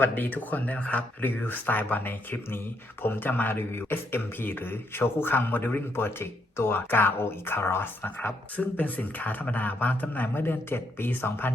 วัสดีทุกคนด้วยนะครับ รีวิวสไตล์บอลในคลิปนี้ ผมจะมารีวิว SMP หรือโชคุคัง Modeling Project ตัว Gao Icaros นะครับ ซึ่งเป็นสินค้าธรรมดาวางจำหน่ายเมื่อเดือน 7 ปี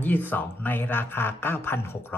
2022 ในราคา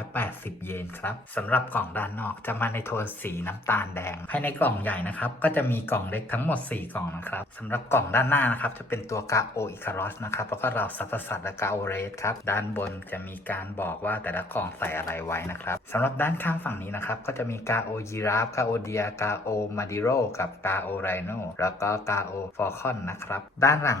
9,680 เยนครับสำหรับกล่องด้านนอกจะมาในโทนสีน้ำตาลแดง ภายในกล่องใหญ่นะครับ ก็จะมีกล่องเล็กทั้งหมด 4 กล่องนะครับสำหรับกล่องด้านหน้านะครับจะเป็นตัว Gao Icaros นะครับแล้วก็เราสัตสัตและ Gao Red ครับด้านบนจะมีการบอกว่าแต่ละกล่องใส่อะไรไว้นะครับสำหรับด้านข้างฝั่งนี้นะครับก็จะมี Gao Giraffe Gao Deer Gao Madiro กับ Gao Rhino แล้วก็ Gao Falcon นะครับด้านหลัง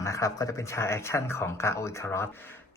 นะครับก็จะเป็นชาแอคชั่นของ Gao Icaros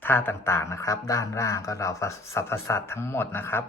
ท่าต่างๆนะครับ ด้านล่างก็เราสัพพสัตทั้งหมดนะครับ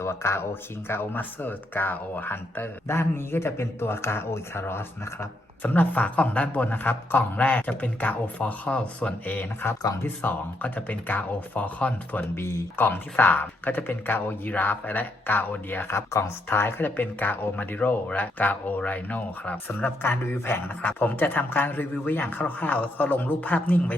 ตัว Gao King Gao Master Gao Hunter ด้านนี้ก็จะเป็นตัว Gao Icaros นะครับ สำหรับฝากล่องด้านบนนะครับ กล่องแรกจะเป็น Gao f o r c o n ส่วน A นะครับ กล่องที่ 2 ก็จะเป็น Gao f o r c o n ส่วน B กล่องที่ 3 ก็จะเป็น Gao Giraffe และ Gao Deer ครับ กล่องสุดท้ายก็จะเป็น Gao Madiro และ Gao Rhino ครับสำหรับการรีวิวแผงนะครับ ผมจะทำการรีวิวไว้อย่างคร่าวๆแล้วก็ลงรูปภาพนิ่งไว้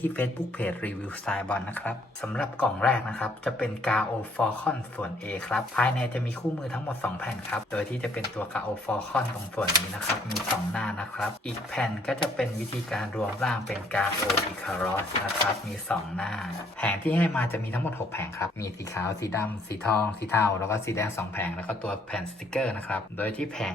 ที่ Facebook Page รีวิวสไตล์บอลนะครับสำหรับกล่องแรกนะครับจะเป็น Gao f o r c o n ส่วน A ครับภายในจะมีคู่มือทั้งหมด 2 แผ่นครับโดยที่จะเป็นตัว Gao f o r c o n ตรงส่วนนี้นะครับมี 2 หน้านะครับอีกแผ่นก็จะเป็นวิธีการรวมร่างเป็น Gao Icaros นะครับ มี 2 หน้า แผงที่ให้มาจะมีทั้งหมด 6 แผงครับ มีสีขาว สีดำ สีทอง สีเทา แล้วก็สีแดง 2 แผง แล้วก็ตัวแผ่นสติกเกอร์นะครับ โดยที่แผง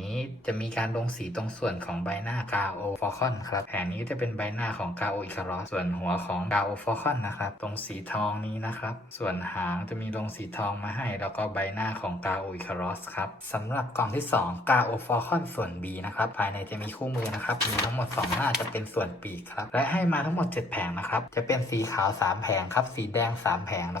นี้จะมีการลงสีตรงส่วนของใบหน้า Gao Falcon ครับ แผงนี้จะเป็นใบหน้าของ Gao Icaros ส่วนหัวของ Gao Falcon นะครับ ตรงสีทองนี้นะครับ ส่วนหางจะมีลงสีทองมาให้ แล้วก็ใบหน้าของ Gao Icaros ครับสำหรับกล่องที่2 Gao Falcon ส่วน B นะครับ ภายในจะมีคู่มือนะครับมีทั้งหมด 2 หน้าจะเป็นส่วนปีกครับ และให้มาทั้งหมด 7 แผงนะครับ จะเป็นสีขาว 3 แผงครับ สีแดง 3 แผง แล้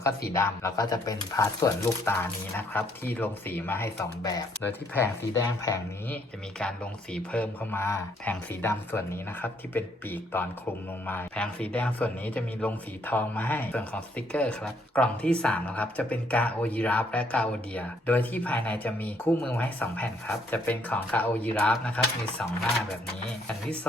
วก็สีดำแล้วก็จะเป็นพาร์ทส่วนลูกตานี้นะครับ ที่ลงสีมาให้ 2 แบบ โดยที่แผงสีแดงแผงนี้จะมีการลงสีเพิ่มเข้ามา แผงสีดำส่วนนี้นะครับที่เป็นปีกตอนคลุมลงมา แผงสีแดงส่วนนี้จะมีลงสีทองมาให้ ส่วนของสติกเกอร์ครับ กล่องที่3นะครับจะเป็นกาโอยีราฟและกาโอเดีย โดยที่ภายในจะมีคู่มือมาให้ 2 แผ่นครับ จะเป็นของกาโอยีราฟนะครับ มี 2 หน้าแบบนี้แผ่นที่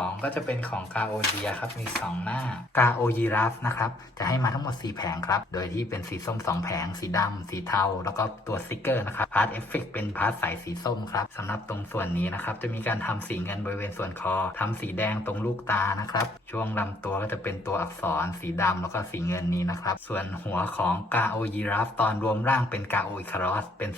2 ก็จะเป็นของกาโอเดียครับ มี 2 หน้ากาโอยีราฟนะครับ จะให้มาทั้งหมด 4 แผงครับ โดยที่เป็นสีส้ม 2 แผง สีดำสีเทา แล้วก็ตัวสติกเกอร์นะครับ พาร์ทเอฟเฟกเป็นพาร์ทใสสีส้มครับสำหรับตรงส่วนนี้นะครับ จะมีการทำสีเงินบริเวณส่วนคอทำสีแดงตรงลูกตานะครับ ช่วงลำตัวก็จะเป็นตัวอักษรสีดำแล้วก็สีเงินนี้นะครับ ส่วนหัวของกาโอยีราฟตอนรวมร่างเป็นกาโออิคารอสเป็น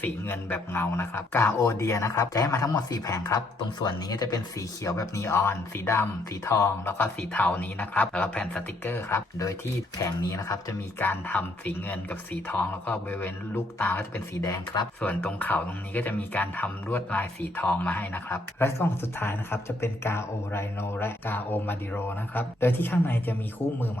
สีเงินแบบเงานะครับ กาโอเดียนะครับ จะให้มาทั้งหมด 4 แผงครับ ตรงส่วนนี้ก็จะเป็นสีเขียวแบบนี้ออนสีดำสีทอง แล้วก็สีเทานี้นะครับ แล้วก็แผ่นสติกเกอร์ครับ โดยที่แผงนี้นะครับจะมีการทำสีเงินกับสีทอง แล้วก็บริเวณลูกตาก็จะเป็นสีแดงครับ ส่วนตรงเข่าตรงนี้ก็จะมีการทำลวดลายสีทองมาให้นะครับ และกล่องสุดท้ายนะครับจะเป็นกาโอไรโนและกาโอมาดิโรนะครับ โดยที่ข้างในจะมีคู่มือม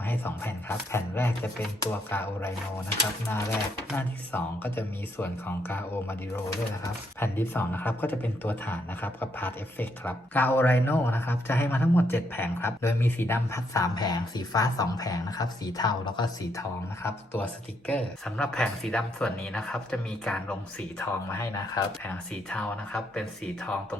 าให้ 2 แผ่นครับ แผ่นแรกจะเป็นตัวกาโอไรโนนะครับ หน้าแรก หน้าที่ 2 ก็จะมีส่วนของกาโอมาดิโรด้วยนะครับ แผ่นที่2นะครับก็จะเป็นตัวฐานนะครับกับพาร์ทเอฟเฟกครับกาโอไรโนนะครับ จะให้มาทั้งหมด 7 แผงครับ โดยมีสีดำพัด 3 แผง สีฟ้า 2 แผงนะครับ สีเทาแล้วก็สีทองนะครับ ตัวสติกเกอร์สำหรับแผงสีดำส่วนนี้นะครับ จะมีการลงสีทองมาให้นะครับ แผงสีเทานะครับ เป็นสีทองตร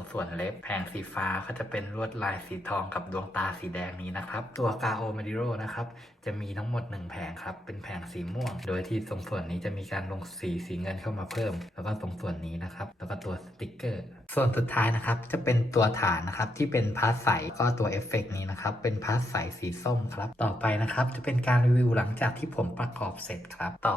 งส่วนเล็บ แผงสีฟ้าก็จะเป็นลวดลายสีทองกับดวงตาสีแดงนี้นะครับ ตัวกาโอมาดิโรนะครับ จะมีทั้งหมด 1 แผงครับ เป็นแผงสีม่วง โดยที่ตรงส่วนนี้จะมีการลงสีสีเงินเข้ามาเพิ่ม แล้วก็ตรงส่วนนี้นะครับ แล้วก็ตัวสติกเกอร์ ส่วนสุดท้ายนะครับ จะเป็นตัวฐานนะครับ ที่เป็นพาร์ทใสก็ตัวเอฟเฟกนี้นะครับ เป็นพาร์ทใสสีส้มครับ ต่อไปนะครับจะเป็นการรีวิวหลังจากที่ผมประกอบเสร็จครับ ต่อ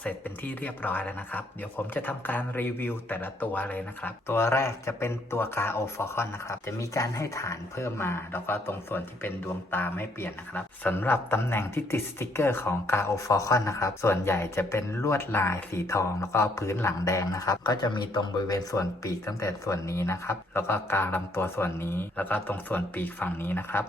เสร็จเป็นที่เรียบร้อยแล้วนะครับ เดี๋ยวผมจะทำการรีวิวแต่ละตัวเลยนะครับ ตัวแรกจะเป็นตัวกาโอฟอคอนนะครับ จะมีการให้ฐานเพิ่มมา แล้วก็ตรงส่วนที่เป็นดวงตาไม่เปลี่ยนนะครับสำหรับตำแหน่งที่ติดสติกเกอร์ของกาโอฟอคอนนะครับส่วนใหญ่จะเป็นลวดลายสีทอง แล้วก็พื้นหลังแดงนะครับ ก็จะมีตรงบริเวณส่วนปีกตั้งแต่ส่วนนี้นะครับแล้วก็กลางลำตัวส่วนนี้ แล้วก็ตรงส่วนปีกฝั่งนี้นะครับ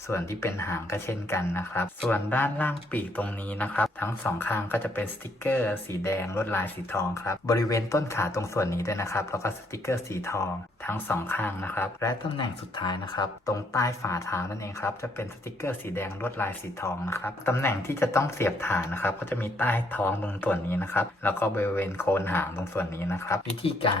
ส่วนที่เป็นหางก็เช่นกันนะครับ ส่วนด้านล่างปีกตรงนี้นะครับ ทั้งสองข้างก็จะเป็นสติกเกอร์สีแดงลวดลายสีทองครับ บริเวณต้นขาตรงส่วนนี้ด้วยนะครับ แล้วก็สติกเกอร์สีทอง ทั้งสองข้างนะครับ และตำแหน่งสุดท้ายนะครับ ตรงใต้ฝ่าเท้านั่นเองครับ จะเป็นสติกเกอร์สีแดงลวดลายสีทองนะครับ ตำแหน่งที่จะต้องเสียบฐานนะครับ ก็จะมีใต้ท้องตรงส่วนนี้นะครับ แล้วก็บริเวณโคนหางตรงส่วนนี้นะครับ วิธีการ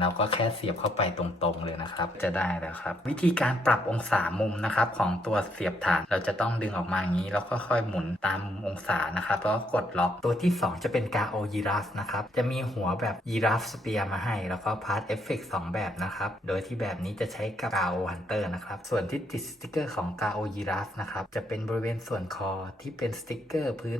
เราก็แค่เสียบเข้าไปตรงๆเลยนะครับ จะได้แล้วครับ วิธีการปรับองศามุมมนะครับของตัวเสียบฐานเราจะต้องดึงออกมาอย่างนี้ แล้วก็ค่อยหมุนตามองศานะครับแล้วก็กดล็อกตัวที่ 2 จะเป็นกาโอยีราฟนะครับจะมีหัวแบบยีราฟสเปียร์มาให้ แล้วก็พาร์ทเอฟเฟกต์สองแบบนะครับโดยที่แบบนี้จะใช้กับกาโอฮันเตอร์นะครับส่วนที่ติดสติกเกอร์ของกาโอยีราฟนะครับจะเป็นบริเวณส่วนคอที่เป็นสติกเกอร์พื้น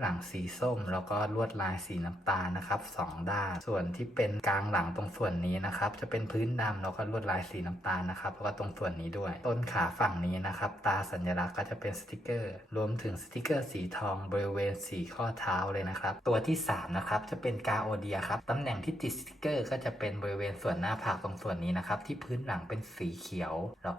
หลังสีส้ม แล้วก็ลวดลายสีน้ำตาลนะครับสองด้าน ส่วนที่เป็นกลางหลังตรงส่วนนี้นะครับจะเป็นพื้นดำแล้วก็ลวดลายสีน้ำตาลนะครับแล้วก็ตรงส่วนนี้ด้วย ต้นขาฝั่งนี้นะครับ ตาสัญลักษณ์ก็จะเป็นสติกเกอร์ รวมถึงสติกเกอร์สีทองบริเวณสีข้อเท้าเลยนะครับ ตัวที่ 3 นะครับ จะเป็นกาโอเดียครับ ตำแหน่งที่ติดสติกเกอร์ก็จะเป็นบริเวณส่วนหน้าผากตรงส่วนนี้นะครับ ที่พื้นหลังเป็นสีเขียว แล้ว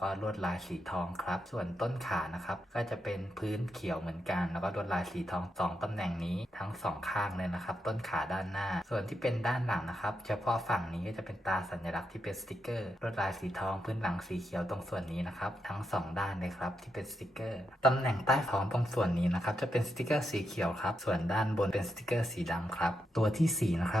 ก็ลวดลายสีทองครับ ส่วนต้นขานะครับ ก็จะเป็นพื้นเขียวเหมือนกัน แล้วก็ลวดลายสีทองสองตำแหน่งนี้ทั้งสองข้างเลยนะครับ ต้นขาด้านหน้า ส่วนที่เป็นด้านหลังนะครับ เฉพาะฝั่งนี้ก็จะเป็นตาสัญลักษณ์ที่เป็นสติกเกอร์ลวดลายสีทองพื้นหลังสีเขียวตรงส่วนนี้นะครับทั้งสองด้านเลยครับที่เป็นสติกเกอร์ตำแหน่งใต้ท้องตรงส่วนนี้นะครับจะเป็นสติกเกอร์สีเขียวครับ ส่วนด้านบนเป็นสติกเกอร์สีดำครับ ตัวที่สี่นะครั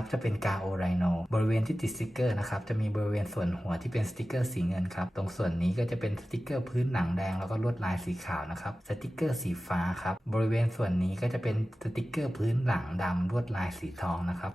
บจะเป็นกาโอไรโนบริเวณที่ติดสติกเกอร์นะครับจะมีบริเวณส่วนหัวที่เป็นสติกเกอร์สีเงินครับตรงส่วนนี้ก็จะเป็นสติกเกอร์พื้นหนังแดงแล้วก็ลวดลายสีขาวนะครับสติกเกอร์สีฟ้าครับบริเวณส่วนนี้ก็จะเป็นสติกเกอร์พื้นหลังดำลวดลายสีทองนะครับ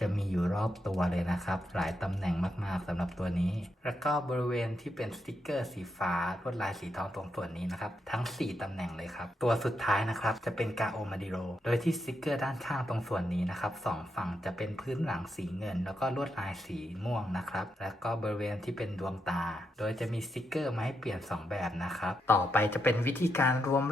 จะมีอยู่รอบตัวเลยนะครับ หลายตำแหน่งมาก ๆสำหรับตัวนี้ แล้วก็บริเวณที่เป็นสติกเกอร์สีฟ้าลวดลายสีทองตรงส่วนนี้นะครับ ทั้ง 4ตำแหน่งเลยครับ ตัวสุดท้ายนะครับจะเป็นกาโอมาดิโร โดยที่สติกเกอร์ด้านข้างตรงส่วนนี้นะครับสองฝั่งจะเป็นพื้นหลังสีเงิน แล้วก็ลวดลายสีม่วงนะครับ แล้วก็บริเวณที่เป็นดวงตา โดยจะมีสติกเกอร์มาให้เปลี่ยน 2 แบบนะครับ ต่อไปจะเป็นวิธีการรวม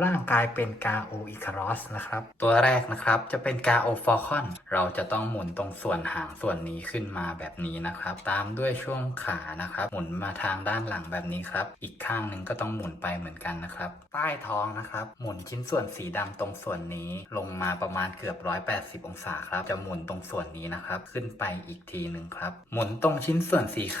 ร่างกายเป็นกาโออิคารอสนะครับ ตัวแรกนะครับจะเป็นกาโอฟอร์คอน เราจะต้องหมุนตรงส่วนนหางส่วนนี้ขึ้นมาแบบนี้นะครับ ตามด้วยช่วงขานะครับ หมุนมาทางด้านหลังแบบนี้ครับ อีกข้างหนึ่งก็ต้องหมุนไปเหมือนกันนะครับ ใต้ท้องนะครับ หมุนชิ้นส่วนสีดำตรงส่วนนี้ ลงมาประมาณเกือบ 180 องศาครับ จะหมุนตรงส่วนนี้นะครับ ขึ้นไปอีกทีหนึ่งครับ หมุนตรงชิ้นส่วนสีข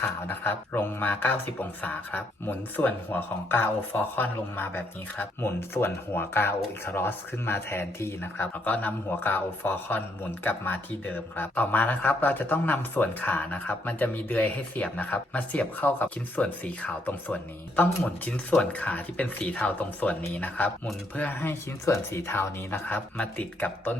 าวนะครับ ลงมา 90 องศาครับ หมุนส่วนหัวของกาโอฟอร์คอนลงมาแบบนี้ครับ หมุนส่วนหัวกาโออิคารอสขึ้นมาแทนที่นะครับ แล้วก็นำหัวกาโอฟอร์คอนหมุนกลับมาที่เดิมครับ ต่อมานะครับ เราจะต้องนำส่วนขานะครับ มันจะมีเดือยให้เสียบนะครับ มาเสียบเข้ากับชิ้นส่วนสีขาวตรงส่วนนี้ ต้องหมุนชิ้นส่วนขาที่เป็นสีเทาตรงส่วนนี้นะครับ หมุนเพื่อให้ชิ้นส่วนสีเทานี้นะครับ มาติดกับต้น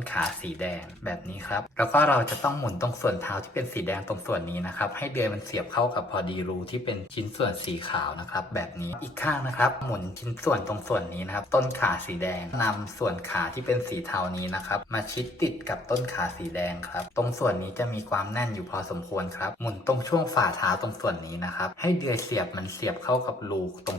ขาสีแดงแบบนี้ครับ แล้วก็เราจะต้องหมุนตรงส่วนเท้าที่เป็นสีแดงตรงส่วนนี้นะครับ ให้เดือยมันเสียบเข้ากับพอดีรูที่เป็นชิ้นส่วนสีขาวนะครับ แบบนี้อีกข้างนะครับ หมุนชิ้นส่วนตรงส่วนนี้นะครับ ต้นขาสีแดงนำส่วนขาที่เป็นสีเทานี้นะครับ มาชิดติดกับต้นขาสีแดงครับ ตรงส่วนนี้จะมีความแน่นอยู่พอสมควรครับ หมุนตรงช่วงฝ่าเท้าตรงส่วนนี้นะครับ ให้เดือยเสียบมันเสียบเข้ากับรูตรง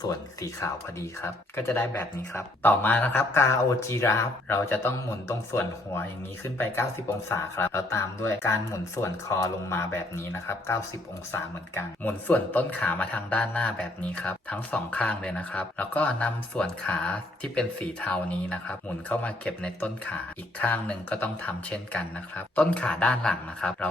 ส่วนสีขาวพอดีครับ ก็จะได้แบบนี้ครับ ต่อมานะครับกาโอจีราฟเราจะต้องหมุนตรงส่วนหัวอย่างนี้ขึ้นไป 90 องศาครับแล้วตามด้วยการหมุนส่วนคอลงมาแบบนี้นะครับ 90 องศาเหมือนกัน หมุนส่วนต้นขามาทางด้านหน้าแบบนี้ครับ ทั้งสองข้างเลยนะครับ แล้วก็นำส่วนขาที่เป็นสีเทานี้นะครับ หมุนเข้ามาเก็บในต้นขา อีกข้างหนึ่งก็ต้องทำเช่นกันนะครับ ต้นขาด้านหลังนะครับ เรา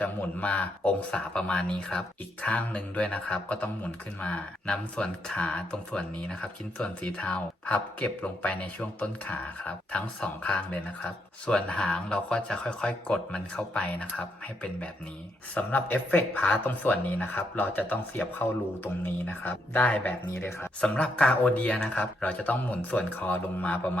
จะหมุนมาองศาประมาณนี้ครับ อีกข้างหนึ่งด้วยนะครับ ก็ต้องหมุนขึ้นมานำส่วนขาตรงส่วนนี้นะครับ ชิ้นส่วนสีเทาพับเก็บลงไปในช่วงต้นขาครับ ทั้งสองข้างเลยนะครับ ส่วนหางเราก็จะค่อยๆ กดมันเข้าไปนะครับ ให้เป็นแบบนี้สำหรับเอฟเฟกต์พาตตรงส่วนนี้นะครับ เราจะต้องเสียบเข้ารูตรงนี้นะครับ ได้แบบนี้เลยครับสำหรับกาโอเดียนะครับ เราจะต้องหมุนส่วนคอลงมาประม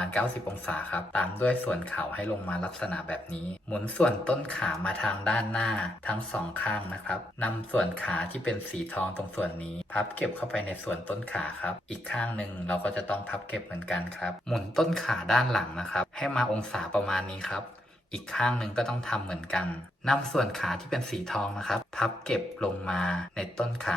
าณ 90 องศาครับ ตามด้วยส่วนเข่าให้ลงมาลักษณะแบบนี้ หมุนส่วนต้นขามาทางด้านหน้าทั้งสองข้างนะครับนำส่วนขาที่เป็นสีทองตรงส่วนนี้ พับเก็บเข้าไปในส่วนต้นขาครับ อีกข้างหนึ่งเราก็จะต้องพับเก็บเหมือนกันครับ หมุนต้นขาด้านหลังนะครับ ให้มาองศาประมาณนี้ครับ อีกข้างหนึ่งก็ต้องทำเหมือนกันนำส่วนขาที่เป็นสีทองนะครับ พับเก็บลงมาในต้นขา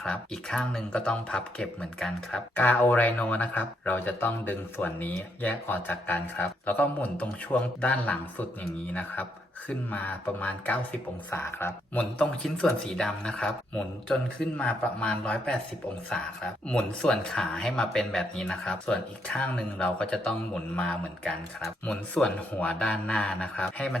ครับ อีกข้างหนึ่งก็ต้องพับเก็บเหมือนกันครับ กาโอไรโนนะครับ เราจะต้องดึงส่วนนี้แยกออกจากกันครับ แล้วก็หมุนตรงช่วงด้านหลังสุดอย่างนี้นะครับ ขึ้นมาประมาณ 90 องศาครับ หมุนตรงชิ้นส่วนสีดำนะครับ หมุนจนขึ้นมาประมาณ 180 องศาครับ หมุนส่วนขาให้มาเป็นแบบนี้นะครับ ส่วนอีกข้างหนึ่งเราก็จะต้องหมุนมาเหมือนกันครับ หมุนส่วนหัวด้านหน้านะครับ ให้มั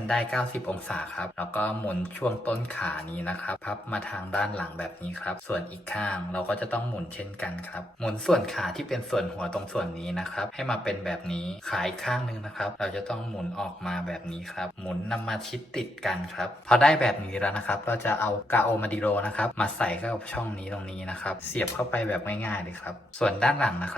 นได้ 90 องศาครับ แล้วก็หมุนช่วงต้นขานี้นะครับ พับมาทางด้านหลังแบบนี้ครับ ส่วนอีกข้างเราก็จะต้องหมุนเช่นกันครับ หมุนส่วนขาที่เป็นส่วนหัวตรงส่วนนี้นะครับ ให้มาเป็นแบบนี้ ขาอีกข้างหนึ่งนะครับ เราจะต้องหมุนออกมาแบบนี้ครับ หมุนนำมาชิดติดกันครับพอได้แบบนี้แล้วนะครับเราจะเอากาโอมาดิโรนะครับมาใส่เข้ากับช่องนี้ตรงนี้นะครับ เสียบเข้าไปแบบง่ายๆเลยครับ ส่วนด้านหลังนะค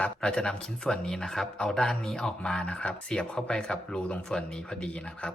รับ เราจะนำชิ้นส่วนนี้นะครับ เอาด้านนี้ออกมานะครับ เสียบเข้าไปกับรูตรงส่วนนี้พอดีนะครับ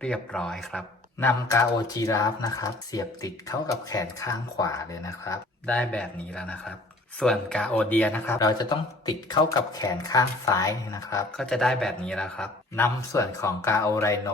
เรียบร้อยครับนำกาโอจีราฟนะครับ เสียบติดเข้ากับแขนข้างขวาเลยนะครับ ได้แบบนี้แล้วนะครับ ส่วนกาโอเดียนะครับ เราจะต้องติดเข้ากับแขนข้างซ้ายนะครับ ก็จะได้แบบนี้แล้วครับนำส่วนของกาโอไรโน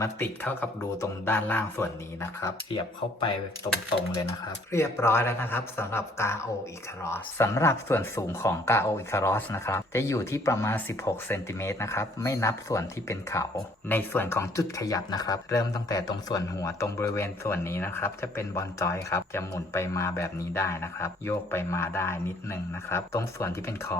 มาติดเข้ากับรูตรงด้านล่างส่วนนี้นะครับเสียบเข้าไปตรงๆเลยนะครับ เรียบร้อยแล้วนะครับสำหรับกาโออิคารอสสำหรับส่วนสูงของกาโออิคารอสนะครับจะอยู่ที่ประมาณ 16เซนติเมตรนะครับไม่นับส่วนที่เป็นเขา ในส่วนของจุดขยับนะครับเริ่มตั้งแต่ตรงส่วนหัวตรงบริเวณส่วนนี้นะครับจะเป็นบอลจอยครับจะหมุนไปมาแบบนี้ได้นะครับโยกไปมาได้นิดนึงนะครับตรงส่วนที่เป็นคอ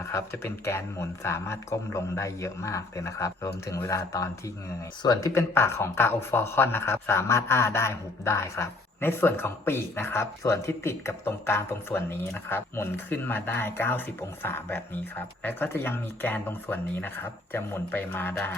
นะครับจะเป็นแกนหมุนสามารถก้มลงได้เยอะมากเลยนะครับรวมถึงเวลาตอนที่เงย ส่วนที่เป็นปากของกาโอฟอคอนนะครับ สามารถอ้าได้หุบได้ครับ ในส่วนของปีกนะครับ ส่วนที่ติดกับตรงกลางตรงส่วนนี้นะครับ หมุนขึ้นมาได้ 90 องศาแบบนี้ครับ และก็จะยังมีแกนตรงส่วนนี้นะครับ จะหมุนไปมาได้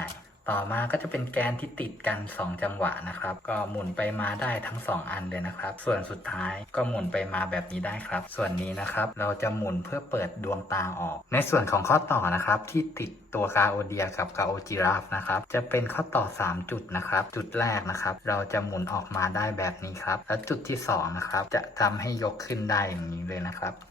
ต่อมาก็จะเป็นแกนที่ติดกัน 2 จังหวะนะครับ ก็หมุนไปมาได้ทั้ง 2 อันเลยนะครับ ส่วนสุดท้ายก็หมุนไปมาแบบนี้ได้ครับ ส่วนนี้นะครับเราจะหมุนเพื่อเปิดดวงตาออก ในส่วนของข้อต่อนะครับที่ติดตัวกาโอเดียกับกาโอจิราฟนะครับจะเป็นข้อต่อ 3 จุดนะครับ จุดแรกนะครับ เราจะหมุนออกมาได้แบบนี้ครับ และจุดที่2นะครับจะทำให้ยกขึ้นได้อย่างนี้เลยนะครับ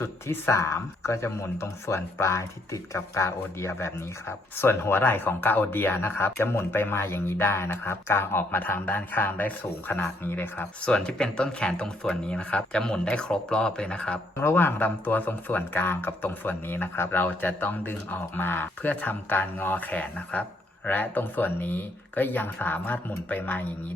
จุดที่ 3 ก็จะหมุนตรงส่วนปลายที่ติดกับกาโอเดียแบบนี้ครับ ส่วนหัวไหล่ของกาโอเดียนะครับ จะหมุนไปมาอย่างนี้ได้นะครับ กางออกมาทางด้านข้างได้สูงขนาดนี้เลยครับ ส่วนที่เป็นต้นแขนตรงส่วนนี้นะครับ จะหมุนได้ครบรอบเลยนะครับ ระหว่างลำตัวตรงส่วนกลางกับตรงส่วนนี้นะครับ เราจะต้องดึงออกมาเพื่อทำการงอแขนนะครับ และตรงส่วนนี้ก็ยังสามารถหมุนไปมาอย่างนี้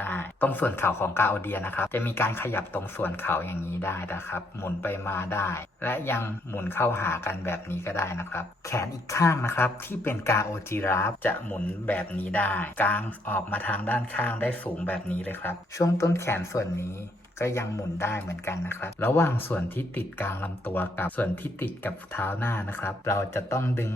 ได้ ตรงส่วนเข่าของกาโอเดียนะครับ จะมีการขยับตรงส่วนเข่าอย่างนี้ได้นะครับ หมุนไปมาได้ และยังหมุนเข้าหากันแบบนี้ก็ได้นะครับ แขนอีกข้างนะครับ ที่เป็นกาโอจิราฟจะหมุนแบบนี้ได้ กางออกมาทางด้านข้างได้สูงแบบนี้เลยครับ ช่วงต้นแขนส่วนนี้ ก็ยังหมุนได้เหมือนกันนะครับ ระหว่างส่วนที่ติดกลางลำตัวกับส่วนที่ติดกับเท้าหน้านะครับ เราจะต้องดึง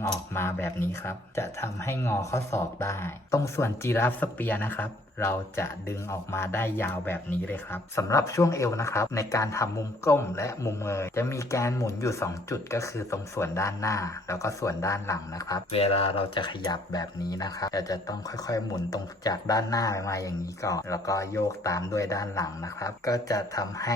ออกมาแบบนี้ครับ จะทำให้งอข้อศอกได้ ตรงส่วนจีราฟสเปียนะครับ เราจะดึงออกมาได้ยาวแบบนี้เลยครับสำหรับช่วงเอวนะครับ ในการทำมุมก้มและมุมเงยจะมีแกนหมุนอยู่ 2 จุดก็คือตรงส่วนด้านหน้า แล้วก็ส่วนด้านหลังนะครับ เวลาเราจะขยับแบบนี้นะครับเราจะต้องค่อยๆ หมุนตรงจากด้านหน้ามาอย่างนี้ก่อน แล้วก็โยกตามด้วยด้านหลังนะครับ ก็จะทำให้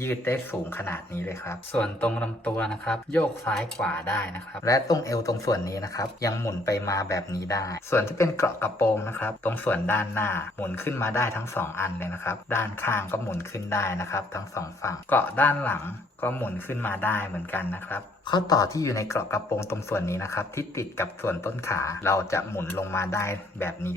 ยืดได้สูงขนาดนี้เลยครับ ส่วนตรงลำตัวนะครับ โยกซ้ายขวาได้นะครับ และตรงเอวตรงส่วนนี้นะครับ ยังหมุนไปมาแบบนี้ได้ ส่วนที่เป็นเกราะกระโปรงนะครับ ตรงส่วนด้านหน้าหมุนขึ้นึ้นมาได้ทั้งสองอันเลยนะครับ ด้านข้างก็หมุนขึ้นได้นะครับ ทั้งสองฝั่งเกาะด้านหลังก็หมุนขึ้นมาได้เหมือนกันนะครับ ข้อต่อที่อยู่ในกราะกระโปรงตรงส่วนนี้นะครับ ที่ติดกับส่วนต้นขาเราจะหมุนลงมาได้แบบนี้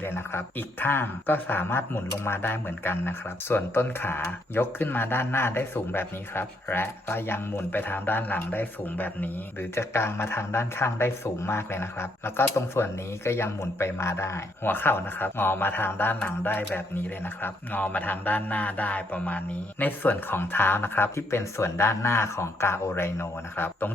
เลยนะครับ อีกข้างก็สามารถหมุนลงมาได้เหมือนกันนะครับ ส่วนต้นขายกขึ้นมาด้านหน้าได้สูงแบบนี้ครับ และก็ยังหมุนไปทางด้านหลังได้สูงแบบนี้ หรือจะกางมาทางด้านข้างได้สูงมากเลยนะครับ แล้วก็ตรงส่วนนี้ก็ยังหมุนไปมาได้ หัวเข่านะครับงอมาทางด้านหลังได้แบบนี้เลยนะครับงอมาทางด้านหน้าได้ประมาณนี้ ในส่วนของเท้านะครับที่เป็นส่วนด้านหน้าของกาโอไรโนนะครับตรง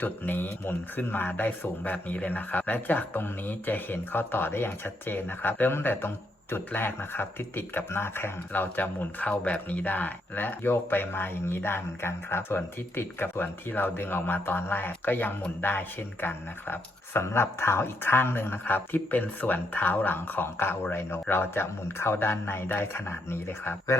จุดนี้หมุนขึ้นมาได้สูงแบบนี้เลยนะครับ และจากตรงนี้จะเห็นข้อต่อได้อย่างชัดเจนนะครับเริ่มตั้งแต่ตรง จุดแรกนะครับที่ติดกับหน้าแข้งเราจะหมุนเข้าแบบนี้ได้ และโยกไปมาอย่างนี้ได้เหมือนกันครับ ส่วนที่ติดกับส่วนที่เราดึงออกมาตอนแรกก็ยังหมุนได้เช่นกันนะครับสำหรับเท้าอีกข้างหนึ่งนะครับ ที่เป็นส่วนเท้าหลังของกาโอไรโนเราจะหมุนเข้าด้านในได้ขนาดนี้เลยครับ เว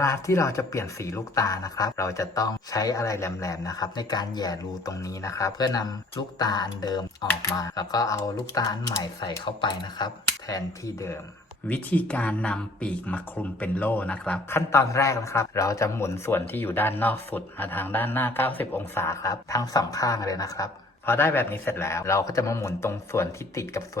ลาที่เราจะเปลี่ยนสีลูกตานะครับ เราจะต้องใช้อะไรแหลมๆนะครับ ในการแย่รูตรงนี้นะครับ เพื่อนำลูกตาอันเดิมออกมา แล้วก็เอาลูกตาอันใหม่ใส่เข้าไปนะครับ แทนที่เดิม วิธีการนำปีกมาคลุมเป็นโล่นะครับ ขั้นตอนแรกนะครับ เราจะหมุนส่วนที่อยู่ด้านนอกสุดมาทางด้านหน้า 90 องศาครับ ทั้งสองข้างเลยนะครับพอได้แบบนี้เสร็จแล้วเราก็จะมาหมุนตรงส่วนที่ติดกับส่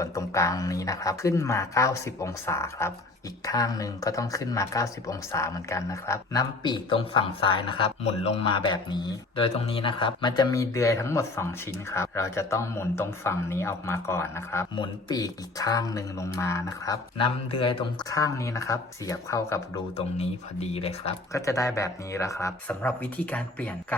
วนตรงกลางนี้นะครับ ขึ้นมา 90 องศาครับ อีกข้างหนึ่งก็ต้องขึ้นมา 90 องศาเหมือนกันนะครับนำปีกตรงฝั่งซ้ายนะครับ หมุนลงมาแบบนี้ โดยตรงนี้นะครับ มันจะมีเดือยทั้งหมด 2 ชิ้นครับ เราจะต้องหมุนตรงฝั่งนี้ออกมาก่อนนะครับ หมุนปีกอีกข้างหนึ่งลงมานะครับนำเดือยตรงข้างนี้นะครับ เสียบเข้ากับรูตรงนี้พอดีเลยครับ ก็จะได้แบบนี้แล้วครับสำหรับวิธีการเปลี่ยนก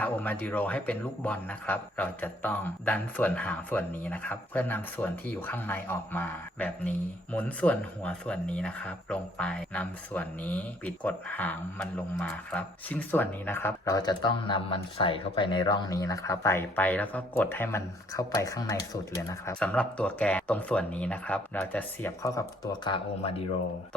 าโอมาดิโรให้เป็นลูกบอลนะครับ เราจะต้องดันส่วนหางส่วนนี้นะครับ เพื่อนำส่วนที่อยู่ข้างในออกมา แบบนี้ หมุนส่วนหัวส่วนนี้นะครับลงงไปนำส่วนนี้ปิดกดหางมันลงมาครับ ชิ้นส่วนนี้นะครับ เราจะต้องนำมันใส่เข้าไปในร่องนี้นะครับใส่ไปแล้วก็กดให้มันเข้าไปข้างในสุดเลยนะครับสำหรับตัวแกนตรงส่วนนี้นะครับ เราจะเสียบเข้ากับตัวกาโอมาดิโรต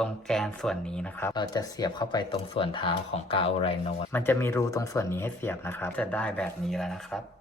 รงแกนส่วนนี้นะครับ เราจะเสียบเข้าไปตรงส่วนเท้าของกาโอไรโนมันจะมีรูตรงส่วนนี้ให้เสียบนะครับ จะได้แบบนี้แล้วนะครับ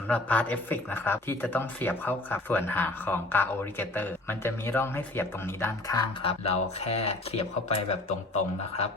สำหรับพาร์ทเอฟเฟกนะครับ ที่จะต้องเสียบเข้ากับส่วนหางของกาโอริเกเตอร์มันจะมีร่องให้เสียบตรงนี้ด้านข้างครับ เราแค่เสียบเข้าไปแบบตรงๆนะครับ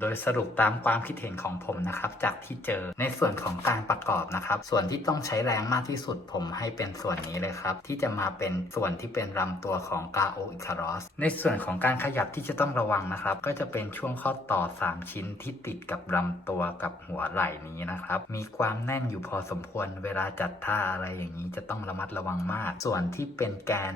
โดยสรุปตามความคิดเห็นของผมนะครับ จากที่เจอในส่วนของการประกอบนะครับ ส่วนที่ต้องใช้แรงมากที่สุดผมให้เป็นส่วนนี้เลยครับ ที่จะมาเป็นส่วนที่เป็นลำตัวของกาโออิคารอสในส่วนของการขยับที่จะต้องระวังนะครับ ก็จะเป็นช่วงข้อต่อ 3 ชิ้นที่ติดกับลำตัวกับหัวไหล่นี้นะครับ มีความแน่นอยู่พอสมควร เวลาจัดท่าอะไรอย่างนี้จะต้องระมัดระวังมาก ส่วนที่เป็นแกน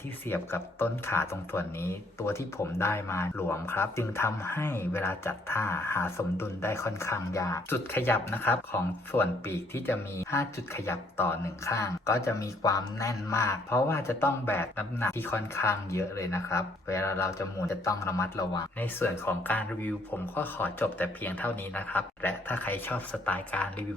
ที่เสียบกับต้นขาตรงส่วนนี้ ตัวที่ผมได้มาหลวมครับ จึงทำให้เวลาจัดท่าหาสมดุลได้ค่อนข้างยาก จุดขยับนะครับของส่วนปีกที่จะมี 5 จุดขยับต่อหนึ่งข้าง ก็จะมีความแน่นมาก เพราะว่าจะต้องแบกน้ำหนักที่ค่อนข้างเยอะเลยนะครับ เวลาเราจะหมุนจะต้องระมัดระวัง ในส่วนของการรีวิว ผมก็ขอจบแต่เพียงเท่านี้นะครับ และถ้าใครชอบสไตล์การรีวิว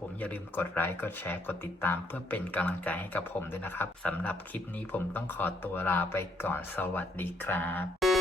ผมอย่าลืมกดไลค์ กดแชร์ กดติดตาม เพื่อเป็นกำลังใจให้กับผมด้วยนะครับสำหรับคลิปนี้ผมต้องขอตัวลาไปก่อน สวัสดีครับ